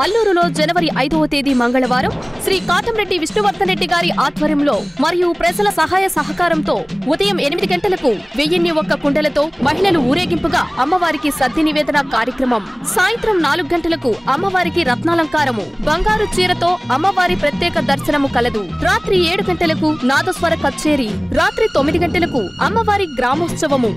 అల్లూరులో జనవరి ఐదవ తేదీ మంగళవారం శ్రీ కాటంరెడ్డి విష్ణువర్ధన్ రెడ్డి గారి ఆధ్వర్యంలో మరియు ప్రజల సహాయ సహకారంతో ఉదయం ఎనిమిది గంటలకు వెయ్యిన్ని ఒక్క కుండలతో మహిళలు ఊరేగింపుగా అమ్మవారికి సద్ది నివేదన కార్యక్రమం. సాయంత్రం నాలుగు గంటలకు అమ్మవారికి రత్నాలంకారము. బంగారు చీరతో అమ్మవారి ప్రత్యేక దర్శనము కలదు. రాత్రి ఏడు గంటలకు నాదస్వర కచేరి. రాత్రి తొమ్మిది గంటలకు అమ్మవారి గ్రామోత్సవము.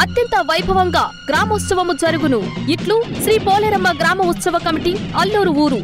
అత్యంత వైభవంగా గ్రామోత్సవము జరుగును. ఇట్లు శ్రీ పోలేరమ్మ గ్రామ ఉత్సవ కమిటీ అల్లూరు ఊరు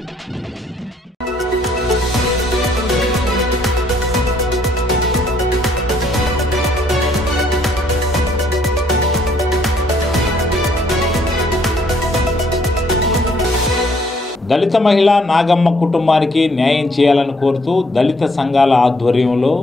దళిత మహిళ నాగమ్మ కుటుంబానికి న్యాయం చేయాలని కోరుతూ దళిత సంఘాల ఆధ్వర్యంలో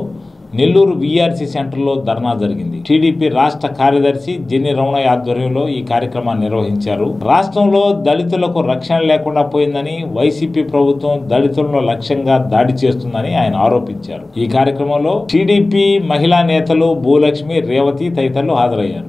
నెల్లూరు వీఆర్సీ సెంటర్లో ధర్నా జరిగింది. టీడీపీ రాష్ట్ర కార్యదర్శి జెన్ని రమణయ్య ఆధ్వర్యంలో ఈ కార్యక్రమాన్ని నిర్వహించారు. రాష్ట్రంలో దళితులకు రక్షణ లేకుండా పోయిందని వైసీపీ ప్రభుత్వం దళితులను లక్ష్యంగా దాడి చేస్తుందని ఆయన ఆరోపించారు. ఈ కార్యక్రమంలో టీడీపీ మహిళా నేతలు భూలక్ష్మి రేవతి తదితరులు హాజరయ్యారు.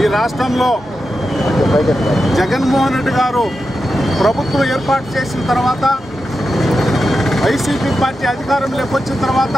ఈ రాష్ట్రంలో జగన్మోహన్ రెడ్డి గారు ప్రభుత్వం ఏర్పాటు చేసిన తర్వాత వైసీపీ పార్టీ అధికారంలోకి వచ్చిన తర్వాత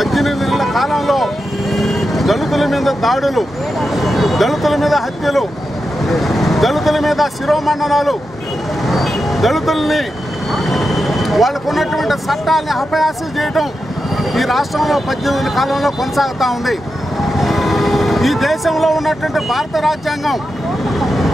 పద్దెనిమిది నెలల కాలంలో దళితుల మీద దాడులు దళితుల మీద హత్యలు దళితుల మీద శిరోమండనాలు దళితుల్ని వాళ్ళకు ఉన్నటువంటి చట్టాలని అపయాసం చేయడం ఈ రాష్ట్రంలో పద్దెనిమిది కాలంలో కొనసాగుతూ ఉంది. ఈ దేశంలో ఉన్నటువంటి భారత రాజ్యాంగం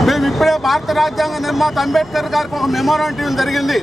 మేము ఇప్పుడే భారత రాజ్యాంగ నిర్మాత అంబేద్కర్ గారికి ఒక మెమోరాండం ఇవ్వడం జరిగింది.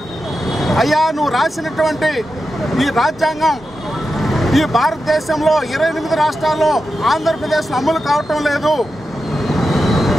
అయ్యా నువ్వు రాసినటువంటి ఈ రాజ్యాంగం ఈ భారతదేశంలో ఇరవై ఎనిమిది రాష్ట్రాల్లో ఆంధ్రప్రదేశ్లో అమలు కావటం లేదు.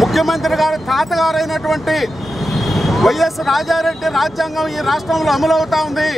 ముఖ్యమంత్రి గారి తాతగారైనటువంటి వైఎస్ రాజారెడ్డి రాజ్యాంగం ఈ రాష్ట్రంలో అమలు అవుతా ఉంది.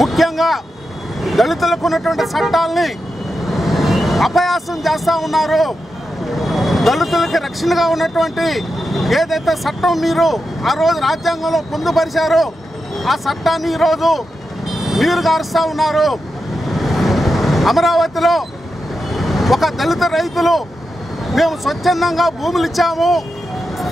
ముఖ్యంగా దళితులకు ఉన్నటువంటి చట్టాలని అపయాసం చేస్తూ ఉన్నారు. దళితులకి రక్షణగా ఉన్నటువంటి ఏదైతే చట్టం మీరు ఆ రోజు రాజ్యాంగంలో పొందుపరిచారో ఆ చట్టాన్ని ఈరోజు నీరు గారుస్తూ ఉన్నారు. అమరావతిలో ఒక దళిత రైతులు మేము స్వచ్ఛందంగా భూములు ఇచ్చాము.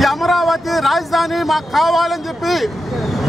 ఈ అమరావతి రాజధాని మాకు కావాలని చెప్పి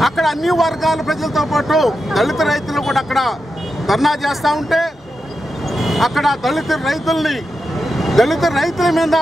అక్కడ అన్ని వర్గాల ప్రజలతో పాటు దళిత రైతులు కూడా అక్కడ ధర్నా చేస్తూ ఉంటే అక్కడ దళిత రైతుల్ని దళిత రైతుల మీద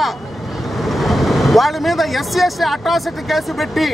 వాళ్ళ మీద ఎస్సీఎస్సీ అట్రాసిటీ కేసు పెట్టి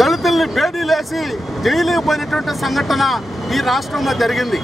దళితుల్ని బేడీలేసి జైలుకి పోయినటువంటి సంఘటన ఈ రాష్ట్రంలో జరిగింది.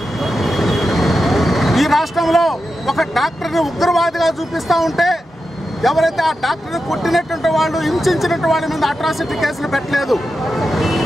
రాష్ట్రంలో ఒక డాక్టర్ని ఉగ్రవాదిగా చూపిస్తూ ఉంటే ఎవరైతే ఆ డాక్టర్ని కొట్టినటువంటి వాళ్ళు హింసించినటువంటి వాళ్ళ మీద అట్రాసిటీ కేసులు పెట్టలేదు.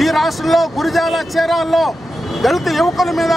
ఈ రాష్ట్రంలో గురిజాల చీరాల్లో దళిత యువకుల మీద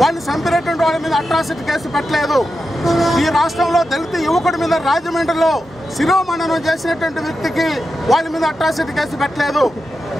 వాళ్ళు చంపినటువంటి వాళ్ళ మీద అట్రాసిటీ కేసు పెట్టలేదు. ఈ రాష్ట్రంలో దళిత యువకుడి మీద రాజమండ్రిలో శిరోమణనం చేసినటువంటి వ్యక్తికి వాళ్ళ మీద అట్రాసిటీ కేసు పెట్టలేదు.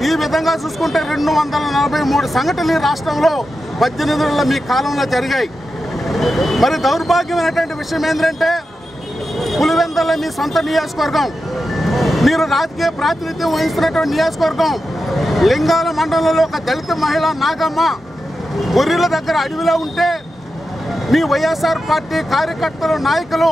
ఈ విధంగా చూసుకుంటే రెండు వందల నలభై మూడు సంఘటనలు రాష్ట్రంలో పద్దెనిమిది మీ కాలంలో జరిగాయి. మరి దౌర్భాగ్యమైనటువంటి విషయం ఏంటంటే పులివెందల మీ సొంత నియోజకవర్గం. మీరు రాజకీయ ప్రాతినిధ్యం వహిస్తున్నటువంటి నియోజకవర్గం. లింగాల మండలంలో ఒక దళిత మహిళ నాగమ్మ గొర్రెల దగ్గర అడవిలో ఉంటే మీ వైఎస్ఆర్ పార్టీ కార్యకర్తలు నాయకులు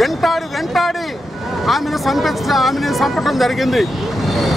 వెంటాడి వెంటాడి ఆమెను చంపించ ఆమెను చంపడం జరిగింది.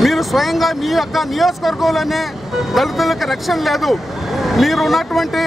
మీరు స్వయంగా మీ యొక్క నియోజకవర్గంలోనే దళితులకు రక్షణ లేదు. మీరు ఉన్నటువంటి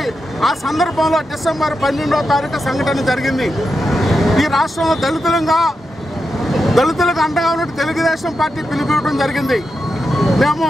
ఆ సందర్భంలో డిసెంబర్ పన్నెండవ తారీఖు సంఘటన జరిగింది. ఈ రాష్ట్రంలో దళితులంగా దళితులకు అండగా ఉన్నట్టు తెలుగుదేశం పార్టీ పిలిపివ్వడం జరిగింది. మేము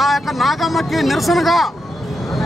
ఆ యొక్క నాగమ్మకి నిరసనగా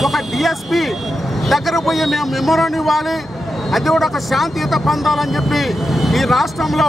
ఒక డిఎస్పి దగ్గర పోయి మేము మెమోరాన్ని ఇవ్వాలి. అది కూడా ఒక శాంతియుత పొందాలని చెప్పి ఈ రాష్ట్రంలో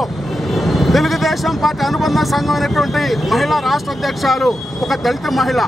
తెలుగుదేశం పార్టీ అనుబంధ సంఘం అయినటువంటి మహిళా రాష్ట్ర అధ్యక్షులు ఒక దళిత మహిళ.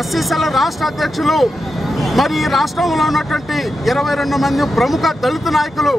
ఎస్సీసీల రాష్ట్ర అధ్యక్షులు మరి ఈ రాష్ట్రంలో ఉన్నటువంటి ఇరవై రెండు మంది ప్రముఖ దళిత నాయకులు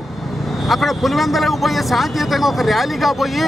అక్కడ పులివెందలకు పోయి శాంతియుతంగా ఒక ర్యాలీగా పోయి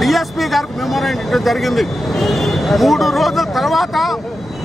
డిఎస్పీ గారికి మెమోరాండం జరిగింది. మూడు రోజుల తర్వాత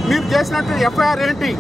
మీరు చేసినట్టు ఎఫ్ఐఆర్ ఏంటి?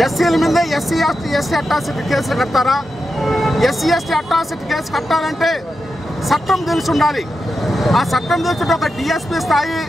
ఎస్సీల మీద ఎస్సీ ఎస్టీ ఎస్సీ అట్రాసిటీ కేసులు కడతారా? ఎస్సీ ఎస్టీ అట్రాసిటీ కేసు కట్టాలంటే చట్టం తెలిసి ఉండాలి ఆ చట్టం తెలిసి ఒక డిఎస్పీ స్థాయి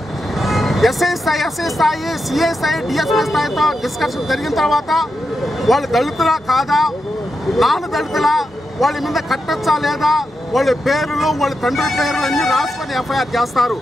ఎస్ఐ స్థాయి ఎస్ఐ స్థాయి సిఐ స్థాయి డిఎస్పీ స్థాయితో డిస్కషన్ జరిగిన తర్వాత వాళ్ళు దళితులా కాదా? నాన్న దళితులా? వాళ్ళ మీద కట్టచ్చా లేదా? వాళ్ళ పేర్లు వాళ్ళ తండ్రి పేర్లు అన్నీ రాసుకొని ఎఫ్ఐఆర్ చేస్తారు.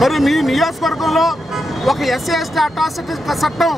మరి మీ నియోజకవర్గంలో ఒక ఎస్సీ ఎస్టీ అట్రాసిటీ చట్టం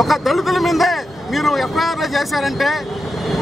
ఒక దళితుల మీదే మీరు ఎఫ్ఐఆర్లు చేశారంటే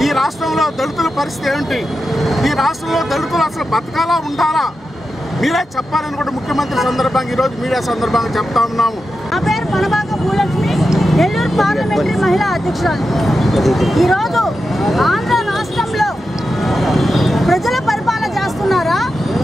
ఈ రాష్ట్రంలో దళితుల పరిస్థితి ఏంటి ఈ రాష్ట్రంలో దళితులు అసలు బతకాలా ఉండాలా? మీరే చెప్పాలని కూడా ముఖ్యమంత్రి సందర్భంగా ఈరోజు మీడియా సందర్భంగా చెప్తా ఉన్నాము. నా పేరు పనబాక భూలక్ష్మి నెల్లూరు పార్లమెంటరీ మహిళా అధ్యక్షురాలు. ఈరోజు ఆంధ్ర రాష్ట్రంలో ప్రజల పరిపాలన చేస్తున్నారా?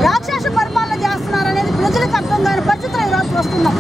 రాక్షస పరిపాలన చేస్తున్నారా అనేది ప్రజలకు అర్థం కాని పరిస్థితులు ఈరోజు వస్తున్నాం.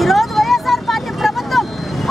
ఈరోజు వైఎస్ఆర్ పార్టీ ప్రభుత్వం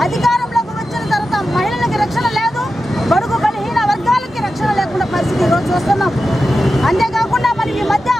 అధికారంలోకి వచ్చిన తర్వాత మహిళలకి రక్షణ లేదు బడుగు బలహీన వర్గాలకి రక్షణ లేకుండా పరిస్థితి ఈరోజు చూస్తున్నాం అంతేకాకుండా మరి ఈ మధ్య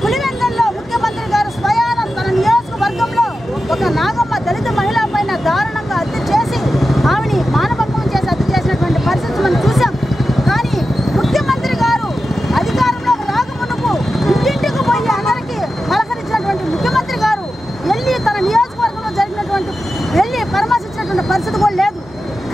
పులివెందల్లో ముఖ్యమంత్రి గారు స్వయాన తన నియోజకవర్గంలో ఒక నాగమ్మ దళిత మహిళ పైన దారుణంగా హత్య చేసి ఆమెని మానభంగం చేసి హత్య చేసినటువంటి పరిస్థితి మనం చూసాం కానీ ముఖ్యమంత్రి గారు అధికారంలోకి రాకమునుపు ఇంటింటికి పోయి అందరికీ పలకరించినటువంటి ముఖ్యమంత్రి గారు వెళ్ళి తన నియోజకవర్గంలో జరిగినటువంటి వెళ్ళి పరామర్శించినటువంటి పరిస్థితి కూడా లేదు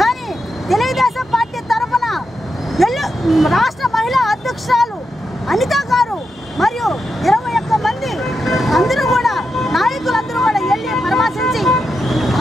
కానీ తెలుగుదేశం పార్టీ తరఫున ఎల్లు రాష్ట్ర మహిళా అధ్యక్షురాలు అనిత గారు మరియు ఇరవై ఒక్క మంది అందరూ కూడా నాయకులందరూ కూడా వెళ్ళి పరామర్శించి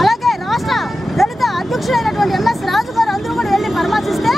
అలాగే రాష్ట్ర దళిత అధ్యక్షుడైనటువంటి ఎంఎస్ రాజు గారు అందరూ కూడా వెళ్ళి పరామర్శిస్తే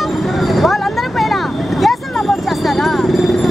వాళ్ళందరి పైన కేసులు నమోదు చేస్తారా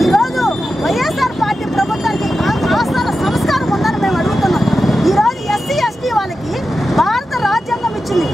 ఈరోజు వైఎస్ఆర్ పార్టీ ప్రభుత్వానికి ఆ- ఆస్థాన సంస్కారం ఉందని మేము అడుగుతున్నాం ఈరోజు ఎస్సీ ఎస్టీ వాళ్ళకి భారత రాజ్యాంగం ఇచ్చింది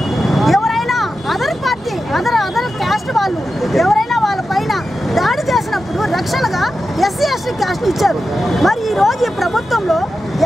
ఎవరైనా other party other other caste వాళ్ళు ఎవరైనా వాళ్ళ పైన దాడి చేసినప్పుడు రక్షణగా ఎస్సీ ఎస్టీ క్యాస్ట్ ఇచ్చారు. మరి ఈ రోజు ఈ ప్రభుత్వంలో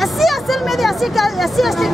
ఎస్సీ ఎస్సీల మీద SC SC ST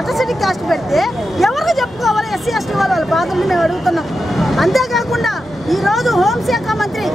atrocity caste పెడితే ఎవరికి చెప్పుకోవాలి ఎస్సీ ఎస్టీ వాళ్ళ వాళ్ళ బాధల్ని మేము అడుగుతున్నాం. అంతేకాకుండా ఈ రోజు హోంశాఖ మంత్రి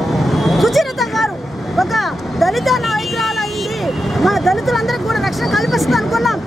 సుచరిత గారు ఒక దళిత నాయకురాలు అయింది. మా దళితులందరికీ కూడా రక్షణ కల్పిస్తుంది అనుకున్నాం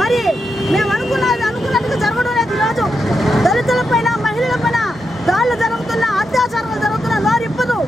మరి మేము అనుకున్నది అనుకున్నట్టుగా జరగడం లేదు ఈరోజు దళితుల పైన మహిళల పైన దాడులు జరుగుతున్న అత్యాచారాలు జరుగుతున్న నోరిప్పదు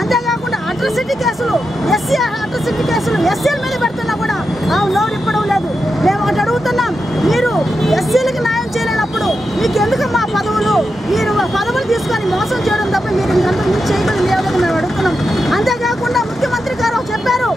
అంతేకాకుండా అట్రసిటీ కేసులు ఎస్సీ అట్రసిటీ కేసులు ఎస్సీల మీద పెడుతున్నా కూడా ఆ లోన్ ఇప్పుడు లేదు. మేము ఒకటి అడుగుతున్నాం మీరు ఎస్సీలకు న్యాయం చేయలేనప్పుడు మీకు ఎందుకు మా పదవులు? మీరు పదవులు తీసుకొని మోసం చేయడం తప్ప మీరు ఇంకంత మించి చేయగలిగి లేదని మేము అడుగుతున్నాం. అంతేకాకుండా ముఖ్యమంత్రి గారు చెప్పారు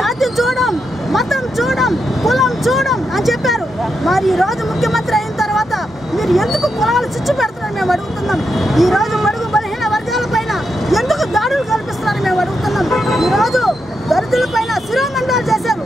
జాతి చూడం మతం చూడం కులం చూడం అని చెప్పారు. మరి ఈ రోజు ముఖ్యమంత్రి అయిన తర్వాత మీరు ఎందుకు కులాలు చిచ్చు పెడుతున్నారు మేము అడుగుతున్నాం. ఈ రోజు మడుగు బలహీన వర్గాల పైన ఎందుకు దాడులు కల్పిస్తున్నారు మేము అడుగుతున్నాం ఈ రోజు దళితుల పైన శిరోమండాలు చేశారు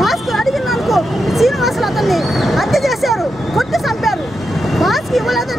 మాస్క్ అడిగినందుకు శ్రీనివాసులు అతన్ని హత్య చేశారు కొట్టి చంపారు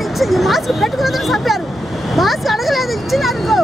మాస్క్ ఇవ్వలేదని చెప్పారు మాస్క్ పెట్టుకోలేదని చంపారు. మాస్క్ అడగలేదు ఇచ్చినారనుకో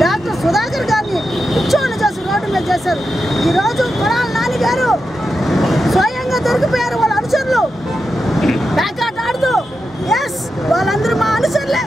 డాక్టర్ సుధాకర్ గారిని కూర్చోని చేసి రోడ్డు మీద చేశారు. ఈ రోజు కొడాల నాని గారు స్వయంగా దొరికిపోయారు వాళ్ళ అనుచరులు. ప్యాకాట్ ఆడుతూ ఎస్ వాళ్ళందరూ మా అనుచరులే.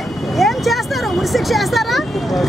ఏం చేస్తారు? ఉరిశిక్ష చేస్తారా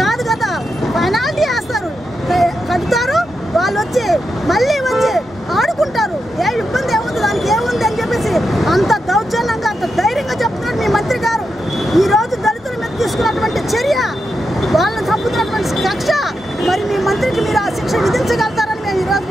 కాదు కదా పెనాల్టీ వేస్తారు. ఏ- కడతారు. వాళ్ళు వచ్చి మళ్ళీ వచ్చి ఆడుకుంటారు ఏ ఇబ్బంది ఏముంది దానికి ఏముంది అని చెప్పేసి అంత దౌర్జన్యంగా అంత ధైర్యంగా చెప్తున్నాడు మీ మంత్రి గారు ఈ రోజు దళితుల మీద తీసుకున్నటువంటి చర్య వాళ్ళని చంపుతున్నటువంటి కక్ష మరి మీ మంత్రికి మీరు ఆ శిక్ష విధించగలుగుతారని మేము ఈరోజు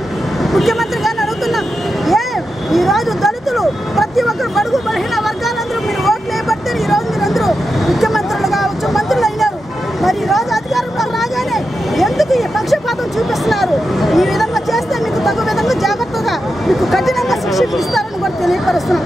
ముఖ్యమంత్రి గారిని అడుగుతున్నాం. ఏ ఈ రోజు దళితులు ప్రతి ఒక్కరు బడుగు బలహీన వర్గాలందరూ మీరు ఓట్లు వేయబట్టే ఈరోజు మీరందరూ ముఖ్యమంత్రులు కావచ్చు మంత్రులు అయినారు. మరి ఈ రోజు అధికారంలో రాగానే ఎందుకు ఈ పక్షపాతం చూపిస్తున్నారు? ఈ విధంగా చేస్తే మీకు తగు విధంగా జాగ్రత్తగా మీకు కఠినంగా శిక్ష ఇస్తారని కూడా తెలియపరుస్తున్నాం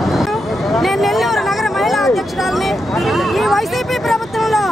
నేను నెల్లూరు నగర మహిళా అధ్యక్షురాలని ఈ వైసీపీ ప్రభుత్వంలో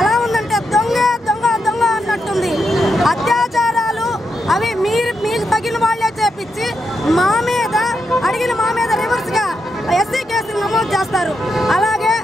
ఎలా ఉందంటే దొంగ దొంగ దొంగ అన్నట్టుంది అత్యాచారాలు అవి మీరు మీకు తగిన వాళ్ళే చేపించి మా మీద అడిగిన మా మీద రివర్స్గా ఎస్సీ కేసులు నమోదు చేస్తారు. అలాగే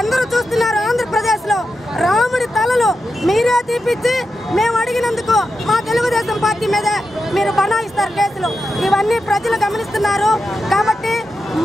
అందరూ చూస్తున్నారు ఆంధ్రప్రదేశ్లో రాముడి తలలు మీరే తీపిచ్చి మేము అడిగినందుకు మా తెలుగుదేశం పార్టీ మీద మీరు బనాయిస్తారు కేసులు. ఇవన్నీ ప్రజలు గమనిస్తున్నారు. కాబట్టి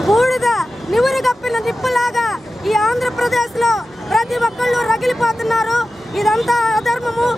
బూడిద నివురు కప్పిన నిప్పులాగా ఈ ఆంధ్రప్రదేశ్లో ప్రతి ఒక్కళ్ళు రగిలిపోతున్నారు. ఇదంతా అధర్మము.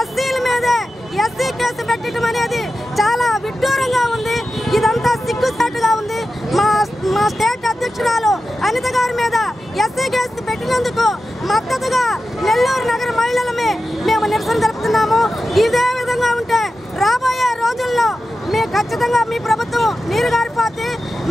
ఎస్సీల మీదే ఎస్సీ కేసు పెట్టడం అనేది చాలా విడ్డూరంగా ఉంది. ఇదంతా సిగ్గుచాటుగా ఉంది. మా మా స్టేట్ అధ్యక్షురాలు అనిత గారి మీద ఎస్సీ కేసు పెట్టినందుకు మద్దతుగా నెల్లూరు నగర మహిళలమే మేము నిరసన జరుపుతున్నాము. ఇదే విధంగా ఉంటే రాబోయే రోజుల్లో మేము ఖచ్చితంగా మీ ప్రభుత్వం నీరు గారిపోతే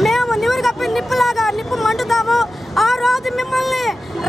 మేము నివురు కప్పి నిప్పులాగా నిప్పు మండుతాము. ఆ రోజు మిమ్మల్ని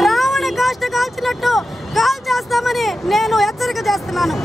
రావణ కాష్ట కాల్చినట్టు కాల్ చేస్తామని నేను హెచ్చరిక చేస్తున్నాను.